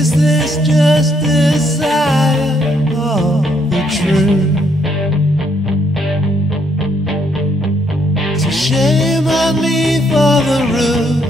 is this just desire or the truth? A shame on me for the rude,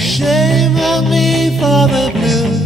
shame on me for the blue.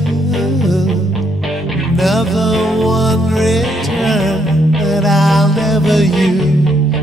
Another one return that I'll never use.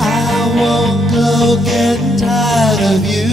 I won't go getting tired of you.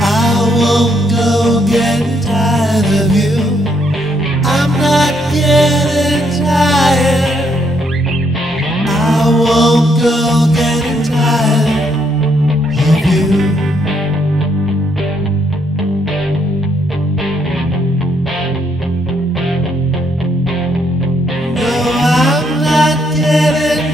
I won't getting tired of you. I'm not getting tired. I won't go getting tired of you.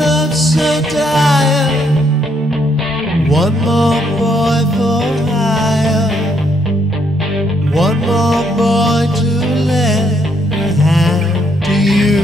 Love so dire, one more boy for hire, one more boy to lend a hand to you.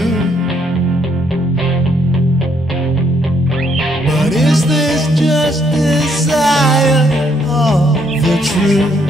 But is this just desire or the truth?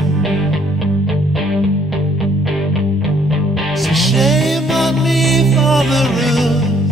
The rude,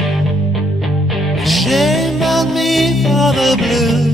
shame on me for the blue.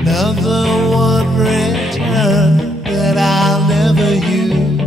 Another one return that I'll never use.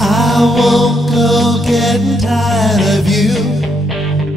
I won't go getting tired of you.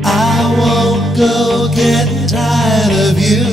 I won't go getting tired of you.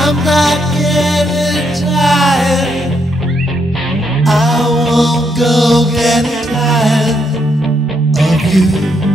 I'm not getting tired. I won't go getting tired you.